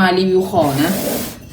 มารีวิวของนะ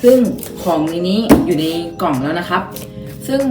ซึ่งของในนี้อยู่ในกล่องแล้วนะครับ ซึ่ง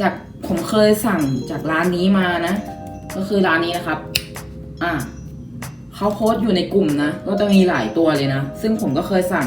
จากผมเคยสั่งจากร้านนี้มานะ ก็คือร้านนี้นะครับ อ่าเขาโพสต์อยู่ในกลุ่มนะ ก็จะมีหลายตัวเลยนะ ซึ่งผมก็เคยสั่ง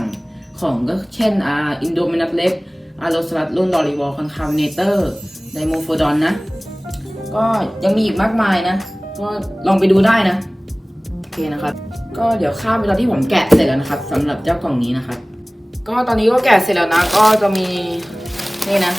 ของก็เช่นอ่าอินโดมินัสเล็กอาโรสลัดรุ่นดอริวอลคอนคาเนเตอร์ไดโมโฟดอนนะ ก็ยังมีอีกมากมายนะ ก็ลองไปดูได้นะ โอเคนะครับ ก็เดี๋ยวข้ามไปตอนที่ผมแกะเสร็จแล้วนะครับสำหรับเจ้ากล่องนี้นะครับ ก็ตอนนี้ก็แกะเสร็จแล้วนะ ก็จะมีนี่นะ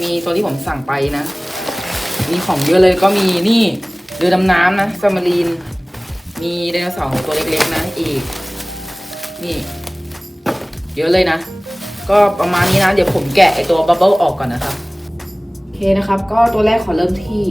มีตัวที่ผมสั่งไปนะ มีของเยอะเลยก็มีนี่เรือดำน้ำนะสมารีน มีไดโนเสาร์ตัวเล็กๆนะอีก นี่ เยอะเลยนะ ก็ประมาณนี้นะ เดี๋ยวผมแกะไอตัวบับเบิลออกก่อนนะครับโอเคนะครับ ก็ตัวแรกขอเริ่มที่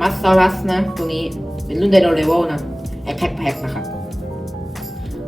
มัสซารัสนะ ตัวนี้เป็นรุ่นไดโนเรเวลนะ แอคแพ็คแพ็คนะครับ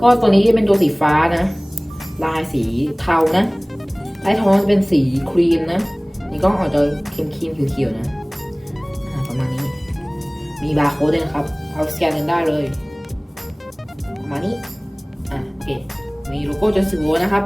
ก็ตัวนี้เป็นตัวสีฟ้านะ ลายสีเทานะใต้ท้องเป็นสีครีมนะนี่ก็ออกจะเค็มครีมๆเขียวๆนะอ่าประมาณนี้ มีบาร์โค้ดด้วยนะครับ เอาสแกนกันได้เลย ประมาณนี้ อะโอเค มีโลโก้จัสโวนะครับ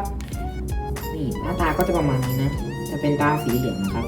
นี่หน้าตาก็จะประมาณนี้นะ จะเป็นตาสีเหลืองนะครับ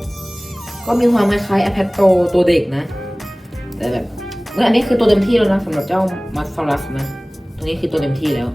ก็มีความคล้ายๆแอปเปโตตัวเด็กนะ แต่แบบ เมื่ออันนี้คือตัวเต็มที่แล้วนะสำหรับเจ้ามัสซารัสนะ ตัวนี้คือตัวเต็มที่แล้ว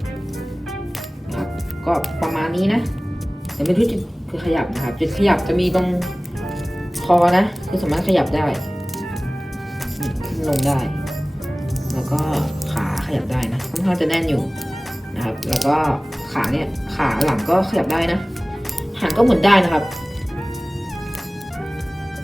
นะครับก็ประมาณนี้นะเดี๋ยวไม่รู้จุดคือขยับนะครับจุดขยับจะมีตรงคอนะ คือสามารถขยับได้ขึ้นลงได้ แล้วก็ขาขยับได้นะค่อนข้างจะแน่นอยู่นะครับ แล้วก็ขาเนี่ยขาหลังก็ขยับได้นะหางก็หมุนได้นะครับ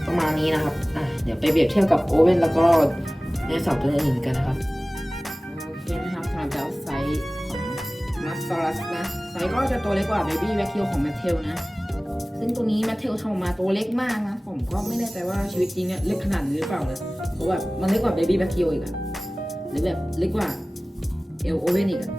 ประมาณนี้นะครับอะเดี๋ยวไปเปรียบเทียบกับโอเว่นแล้วก็ ในเสาร์ตัวอื่นกันนะครับ โอเคนะครับสำหรับเจ้าไซส์ของมัสซารัสนะ ไซส์ก็จะตัวเล็กกว่าเบบี้แวคคิวของแมทเทลนะ ซึ่งตัวนี้แมทเทลทำออกมาตัวเล็กมากนะ ผมก็ไม่แน่ใจว่าชีวิตจริงเนี่ยเล็กขนาดนี้หรือเปล่านะเพราะแบบมันเล็กกว่าเบบี้แวคคิวอีกอะหรือแบบเล็กกว่าเอลโอเวนอีกอะ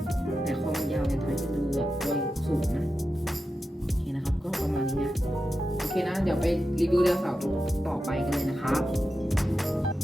แต่คอมันยาวเนี่ยทำให้ดูแบบตัวสูงนะโอเคนะครับก็ประมาณนี้นะโอเคนะเดี๋ยวไปรีวิวเรือเสาร์ตัวต่อไปกันเลยนะครับ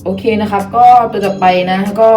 โอเคนะครับ ก็ตัวต่อไปนะก็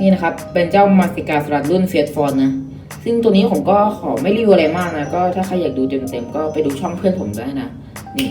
นี่นะครับ เป็นเจ้ามาสิกาสลัดรุ่นเฟียสฟอนนะ ซึ่งตัวนี้ผมก็ขอไม่รีวิวอะไรมากนะ ก็ถ้าใครอยากดูเต็มๆก็ไปดูช่องเพื่อนผมได้นะ นี่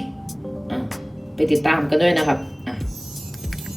อะไปติดตามกันด้วยนะครับอะ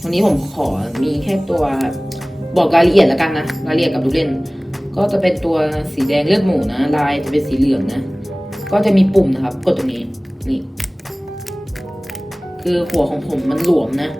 วันนี้ผมขอมีแค่ตัวบอกรายละเอียดแล้วกันนะ รายละเอียดกับดูเล่น ก็จะเป็นตัวสีแดงเลือดหมูนะ ลายจะเป็นสีเหลืองนะ ก็จะมีปุ่มนะครับ กดตรงนี้ นี่ คือหัวของผมมันหลวมนะ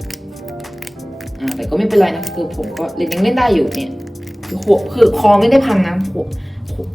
อ่าแต่ก็ไม่เป็นไรนะคือผมก็เล่นยังเล่นได้อยู่เนี่ยหัวคือคอไม่ได้พังนะหัว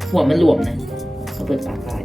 หัวมันหลวมนะก็เปิดปากได้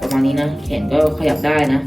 ประมาณนี้นะแขนก็ขยับได้นะ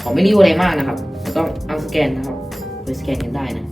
ขอไม่รีวอะไรมากนะครับ แล้วก็เอาสแกนนะครับไปสแกนกันได้นะ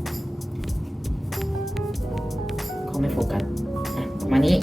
เขาไม่โฟกัสอะประมาณนี้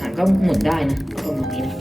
หางก็หมุนได้นะก็ประมาณนี้นะ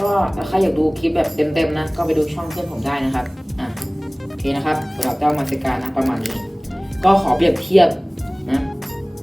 ก็ถ้าใครอยากดูคลิปแบบเต็มๆนะ ก็ไปดูช่องเพื่อนผมได้นะครับอะโอเคนะครับสำหรับเจ้ามาสการนะประมาณนี้ ก็ขอเปรียบเทียบนะ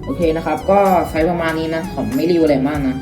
โอเคนะครับ ก็ไซส์ประมาณนี้นะผมไม่รีวิวอะไรมากนะ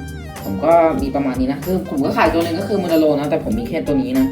ผมก็มีประมาณนี้นะคือผมก็ขายตัวหนึงก็คือมูนาโลนะแต่ผมมีแค่ตัวนี้นะ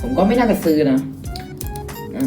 ผมก็ไม่น่าจะซื้อนะอะ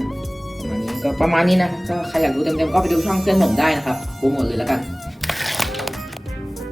ประมาณนี้ก็ประมาณนี้นะก็ใครอยากดูเต็มๆก็ไปดูช่องเพื่อนผมได้นะครับโปรโมทเลยแล้วกัน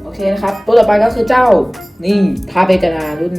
โอเคนะครับตัวต่อไปก็คือเจ้านี่ทาเบจนารุ่น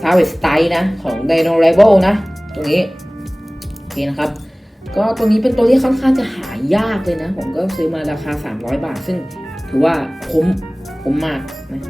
ซาเวสไตนะของ Dino Rival นะตัวนี้โอเคนะครับ ก็ตัวนี้เป็นตัวที่ค่อนข้างจะหายากเลยนะ ผมก็ซื้อมาราคา 300 บาท ซึ่งถือว่าคุ้มคุ้มมากนะ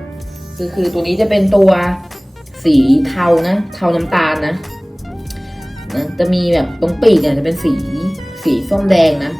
คือคือตัวนี้จะเป็นตัวสีเทานะ เทาน้ำตาลนะนะจะมีแบบตรงปีกเนี่ยจะเป็นสีสีส้มแดงนะ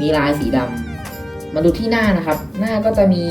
มีลายสีดำมาดูที่หน้านะครับ หน้าก็จะมี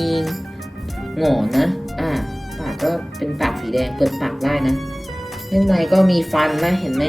หงอนนะ อ่า ปากก็เป็นปากสีแดงเปิดปากได้นะข้างในก็มีฟันนะเห็นไหม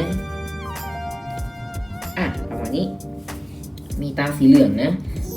นี้ มีตาสีเหลืองนะ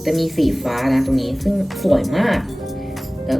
จะมีสีฟ้านะตรงนี้ ซึ่งสวยมากแต่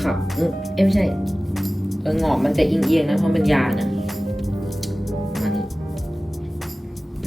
ขับเอ้ยเอ้ยไม่ใช่เออหงอบมันจะเอียงๆนะเพราะมันเป็นยานะประมานี้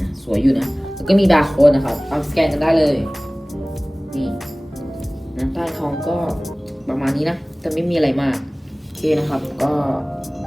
นะสวยอยู่นะ แล้วก็มีบาร์โค้ดนะครับเอาสแกนกันได้เลย นี่นะใต้ท้องก็ประมาณนี้นะจะไม่มีอะไรมาก โอเคนะครับ ก็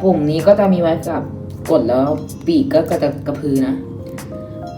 ปุ่มนี้ก็จะมีไว้กับกดแล้วปีกก็จะกระพือนะ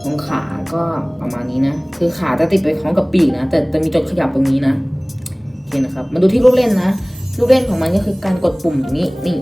ตรงขาก็ประมาณนี้นะ คือขาจะติดไปคล้องกับปีกนะ แต่จะมีจุดขยับตรงนี้นะโอเคนะครับ มาดูที่ลูกเล่นนะ ลูกเล่นของมันก็คือการกดปุ่มตรงนี้ นี่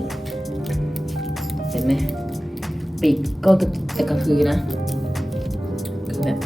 เห็นไหม ปีกก็แต่กลางคืนนะ คือแบบ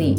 นี่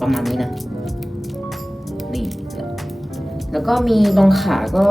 ประมาณนี้นะ นี่ แล้วก็มีตรงขาก็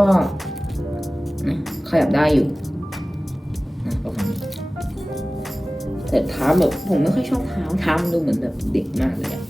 ขยับได้อยู่ แต่เท้าแบบผมไม่ค่อยชอบเท้าเท้ามันดูเหมือนแบบเด็กมากเลยอะ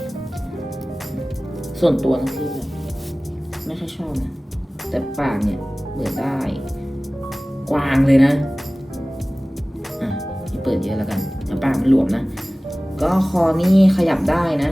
ส่วนตัวนะคือแบบไม่ค่อยชอบนะแต่ปากเนี่ยเปิดได้ กว้างเลยนะอะไม่เปิดเยอะแล้วกันเอาปากมันหลวมนะ ก็คอนี่ขยับได้นะ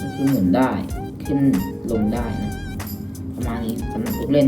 นี่คือหมุนได้ขึ้นลงได้นะประมาณนี้สำหรับลูกเล่น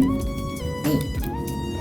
นี่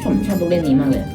ผมชอบลูกเล่นนี้มากเลย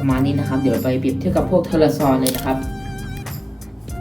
ประมาณนี้นะครับ เดี๋ยวไปเปรียบเทียบกับพวกเทเลซอร์เลยนะครับ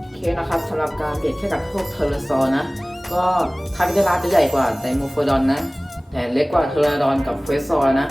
โอเคนะครับสำหรับการเปรียบเทียบกับพวกเทเลซอร์นะ ก็ทาวิเทราจะใหญ่กว่าไดโมโฟดอนนะ แต่เล็กกว่าเทเลดอนกับเฟสซอร์นะ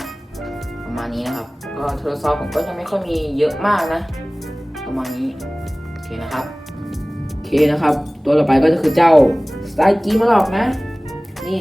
ประมาณนี้นะครับ ก็เทเลซอร์ผมก็ยังไม่ค่อยมีเยอะมากนะ ประมาณนี้โอเคนะครับโอเคนะครับ ตัวต่อไปก็จะคือเจ้าสไตล์กีมาหลอกนะ นี่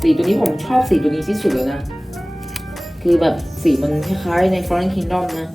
สีตัวนี้ผมชอบสีตัวนี้ที่สุดแล้วนะ คือแบบสีมันคล้ายๆใน Foreign Kingdom นะ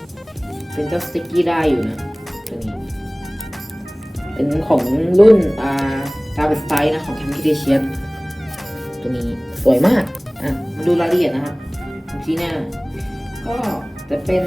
เป็นเจ้าสติกกี้ได้อยู่นะตัวนี้ เป็นของรุ่นอ่าซาเบสไตนะ ของแคมป์เดเชียนตัวนี้สวยมาก อะ มาดูรายละเอียดนะครับที่หน้า ก็จะเป็น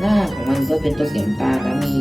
หน้าของมันก็เป็นตัวสีน้ำตาลแล้วมี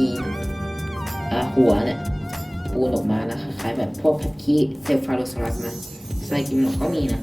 อ่าหัวเนี่ยปูนออกมานะคล้ายๆแบบพวกแพทคีเซฟาโรซอรัสนะไซกิมหนกก็มีนะ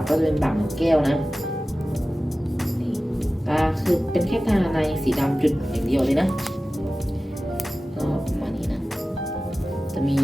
ากก็จะเป็นปากนแก้วนะนี่ตาคือเป็นแค่ตาในสีดำจุดอย่างเดียวเลยนะก็ประมาณนี้นะ จะมี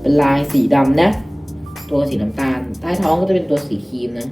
เป็นลายสีดำนะ ตัวสีน้ำตาล ใต้ท้องก็จะเป็นตัวสีครีมนะ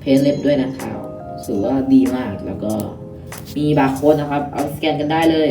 เพนเล็บด้วยนะขาวถือว่าดีมากแล้วก็มีบาร์โค้ดนะครับ เอาสแกนกันได้เลย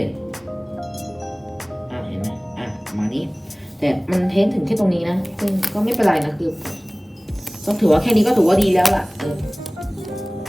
อะเห็นไหมอะประมาณนี้ แต่มันเทนถึงแค่ตรงนี้นะซึ่งก็ไม่เป็นไรนะคือ ต้องถือว่าแค่นี้ก็ถือว่าดีแล้วล่ะ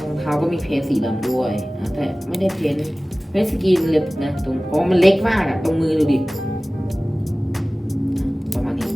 รองเท้าก็มีเพนสีดำด้วยนะแต่ไม่ได้เพนไม่สกรีนเล็บนะตรงเพราะมันเล็กมากอะตรงมือดูดิประมาณนี้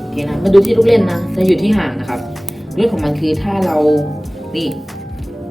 โอเคนะมาดูที่ลูกเล่นนะจะอยู่ที่หางนะครับเรื่องของมันคือถ้าเรานี่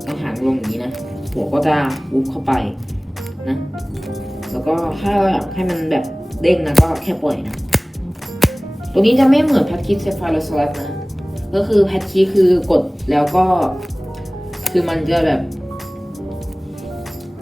เอาหางลงอย่างนี้นะหัวก็จะวุบเข้าไปนะแล้วก็ถ้าเราอยากให้มันแบบเด้งนะก็แค่ปล่อยนะ ตัวนี้จะไม่เหมือนแพทคิดเซฟาโลสลัดนะ ก็คือแพทคิคือกดแล้วก็ คือมันจะแบบ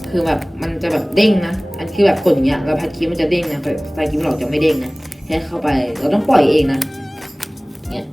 คือแบบมันจะแบบเด้งนะ อันคือแบบกดอย่างเงี้ยแล้วแพทคิมันจะเด้งนะแต่สไตล์กิมหลอกจะไม่เด้งนะแค่เข้าไปเราต้องปล่อยเองนะเนี่ย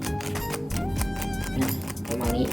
อะประมาณนี้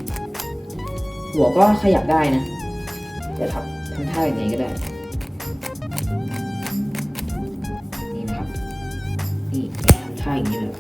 หัวก็ขยับได้นะจะทำทำท่าอย่างไงก็ได้นี่นะครับนี่ทำท่าอย่างนี้เลย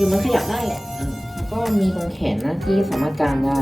คือมันขยับได้แหละเออแล้วก็มีตรงแขนนะที่สามารถกางได้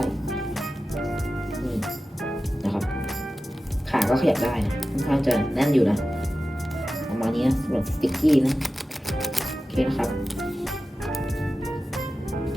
นี่นะครับ ขาก็ขยับได้นะค่อนข้างจะแน่นอยู่นะประมาณนี้นะสำหรับสติ๊กกี้นะโอเคนะครับ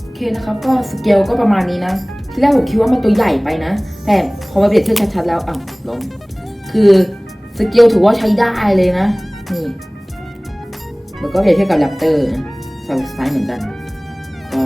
โอเคนะครับ ก็สเกลก็ประมาณนี้นะที่แรกผมคิดว่ามันตัวใหญ่ไปนะ แต่พอมาเปรียบเทียบชัดๆแล้วอ้าวล้มคือสเกลถือว่าใช้ได้เลยนะนี่แล้วก็เปรียบเทียบกับแรปเตอร์นะ สไตล์เหมือนกัน ก็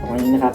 ประมาณนี้นะครับ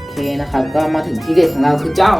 โอเคนะครับ ก็มาถึงที่เด็ดของเราคือเจ้า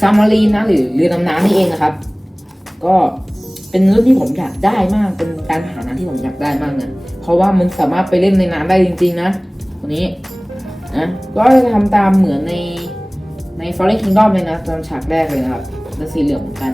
ซามารีนนะ หรือเรือดำน้ำนี่เองนะครับ ก็เป็นรุ่นที่ผมอยากได้มาก เป็นการหาน้ำที่ผมอยากได้มากนะเพราะว่ามันสามารถไปเล่นในน้ำได้จริง ๆ นะตัวนี้นะก็จะทำตามเหมือนในใน Fallen Kingdom เลยนะตอนฉากแรกเลยนะครับแล้วสีเหลืองเหมือนกัน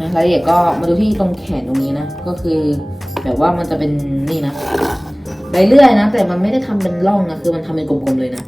นะรายละเอียดก็มาดูที่ตรงแขนตรงนี้นะ ก็คือแบบว่ามันจะเป็นนี่นะใบเลื่อยนะ แต่มันไม่ได้ทำเป็นร่องนะ คือมันทำเป็นกลมๆเลยนะ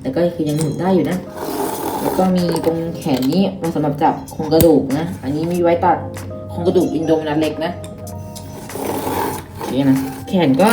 แต่ก็คือยังหมุนได้อยู่นะ แล้วก็มีตรงแขนนี้มาสำหรับจับโครงกระดูกนะ อันนี้มีไว้ตัดโครงกระดูกอินโดมนัดเล็กนะนี่นะ แขนก็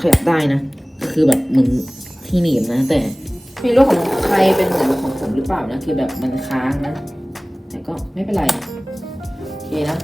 ขยับได้นะ ก็คือแบบเหมือนที่หนีบนะ แต่ไม่รู้ของใครเป็นเหมือนของผมหรือเปล่านะ คือแบบมันค้างนะ แต่ก็ไม่เป็นไร เคนะ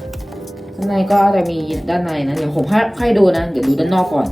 ข้างในก็จะมีด้านในนะเดี๋ยวผมให้ดูนะ เดี๋ยวดูด้านนอกก่อน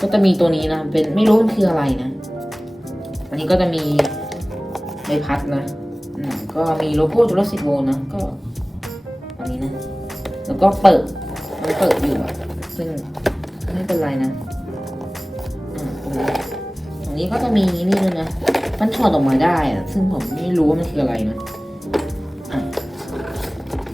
ก็จะมีตัวนี้นะเป็นไม่รู้มันคืออะไรนะ อันนี้ก็จะมีใบพัดนะอืมก็มีโลโก้จุลศิษย์โวล์นะก็อันนี้นะ แล้วก็เปิดมันเปิดอยู่อะซึ่งไม่เป็นไรนะอ่าตรงนี้ตรงนี้ก็จะมีนี่ด้วยนะ มันถอดออกมาได้อะซึ่งผมไม่รู้ว่ามันคืออะไรนะ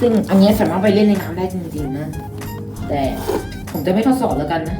ซึ่งอันนี้สามารถไปเล่นในน้ำได้จริงๆนะ แต่ผมจะไม่ทดสอบแล้วกันนะ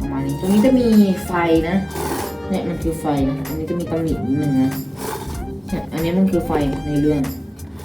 ประมาณนี้ตรงนี้จะมีไฟนะเนี่ยมันคือไฟนะอันนี้จะมีตำหนินิดนึงนะเนี่ยอันนี้มันคือไฟในเรื่อง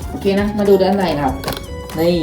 โอเคนะ มาดูด้านในนครับนี่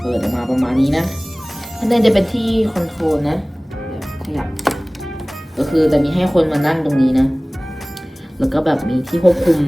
เปิดออกมาประมาณนี้นะข้างในจะเป็นที่คอนโทรลนะขยับก็คือจะมีให้คนมานั่งตรงนี้นะ แล้วก็แบบมีที่ควบคุม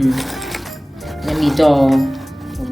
ยังมีจอ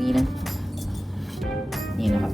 นี้นะ นี่นะครับ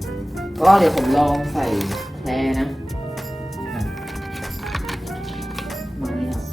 ก็เดี๋ยวผมลองใส่แพรนะอะมานี่นะครับ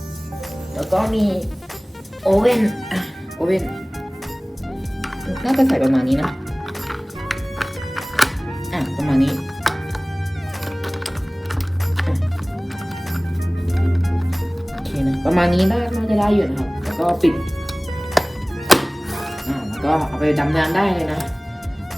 แล้วก็มีโอเว่นอะโอเว่นน่าจะใส่ประมาณนี้นะ อะ ประมาณนี้อะโอเคนะ ประมาณนี้น่าน่าจะได้อยู่นะครับ แล้วก็ปิดอ่าแล้ว ก็เอาไปดำน้ำได้เลยนะ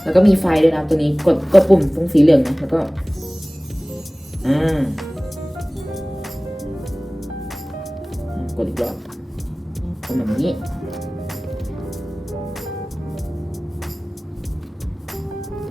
แล้วก็มีไฟด้วยนะตัวนี้กดกดปุ่มตรงสีเหลืองนะแล้วก็อ่ากดอีกรอบทำแบบนี้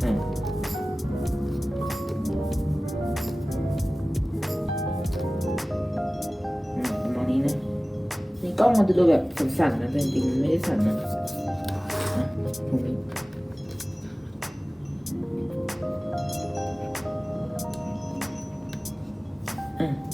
อ่าอืมประมาณนี้นะนี่กล้องมันจะดูแบบสั่นๆนะแต่จริงๆมันไม่ได้สั่นนะ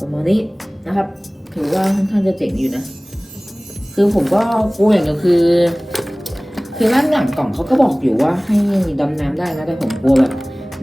ประมาณนี้นะครับ ถือว่าค่อนข้างจะเจ๋งอยู่นะ คือผมก็กลัวอย่างเดียวคือ คือด้านหลังกล่องเขาก็บอกอยู่ว่าให้ดำน้ำได้นะ แต่ผมกลัวแบบ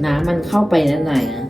น้ำมันเข้าไปด้านในนะ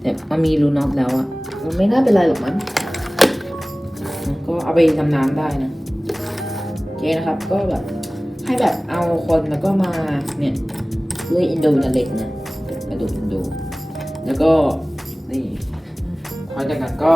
แต่มันมีรูน็อตแล้วอะมันไม่น่าเป็นไรหรอกมั้งก็เอาไปดำน้ำได้นะโอเคนะครับ ก็แบบ ให้แบบเอาคนแล้วก็มาเนี่ยเลื่อยอินโดนาเล็กนะกระดูกอินโด แล้วก็นี่พอจากนั้นก็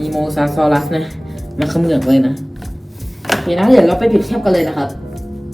มีโมซาซอรัสนะมาเขมือบเลยนะโอเคนะเดี๋ยวเราไปเปรียบเทียบกันเลยนะครับ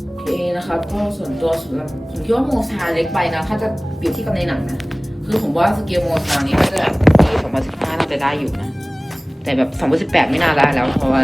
โอเคนะครับก็ส่วนตัวสำหรับผมคิดว่าโมซาเล็กไปนะถ้าจะเปรียบเทียบกับในหนังนะคือผมว่าสเกลโมซานี้น่าจะแบบปี2015น่าจะได้อยู่นะแต่แบบ2018ไม่น่าได้แล้วเพราะว่า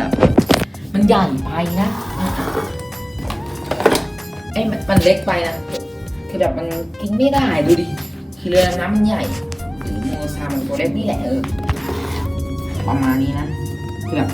มันใหญ่ไปนะ เอ้ยมันมันเล็กไปนะ คือแบบมันกินไม่ได้ดูดิ คือเรือน้ำมันใหญ่หรือโมซามันตัวเล็กนี่แหละเออ ประมาณนี้นะคือแบบ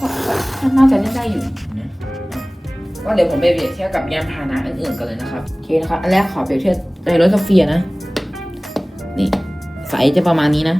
ก็ก็น่าจะเล่นได้อยู่นะก็เดี๋ยวผมไปเปรียบเทียบกับยานพาหนะอื่นๆกันเลยนะครับ โอเคนะครับ อันแรกขอเปรียบเทียบในรถโซเฟียนะ นี่ไซส์จะประมาณนี้นะ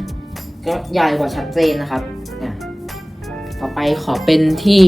ก็ใหญ่กว่าชัดเจนนะครับเนี่ยต่อไปขอเป็นที่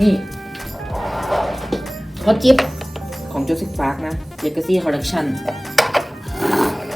นี่ รถจิ๊บของจูสิกพาร์คนะ Legacy Collection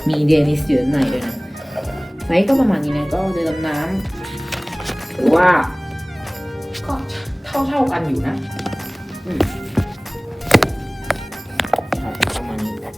มีเดนิสอยู่ด้านในด้วยนะไซส์ก็ประมาณนี้นะ ก็เรือดำน้ำถือว่า ก็เท่าเท่าๆกันอยู่นะอืมครับประมาณนี้อะ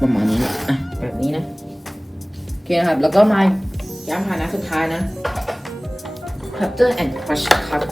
ประมาณนี้นะอะแบบนี้นะโอเคนะครับ แล้วก็มาย้ำพาหนะสุดท้ายนะ Cutter and Crush ครับ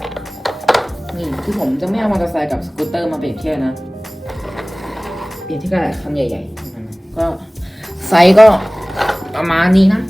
นี่ที่ผมจะไม่เอามอเตอร์ไซค์กับสกูตเตอร์มาเปรียบเทียบนะ เปลี่ยนที่กระดาษคำใหญ่ๆ ก็ไซส์ก็ประมาณนี้นะ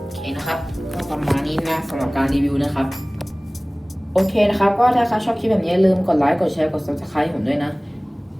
โอเคนะครับ ก็ประมาณนี้นะสำหรับการรีวิวนะครับ โอเคนะครับ ก็ถ้าใครชอบคลิปแบบนี้อย่าลืมกดไลค์ กดแชร์ กด subscribe ให้ผมด้วยนะ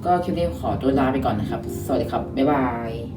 ก็คลิปนี้ขอตัวลาไปก่อนนะครับ สวัสดีครับ บ๊ายบาย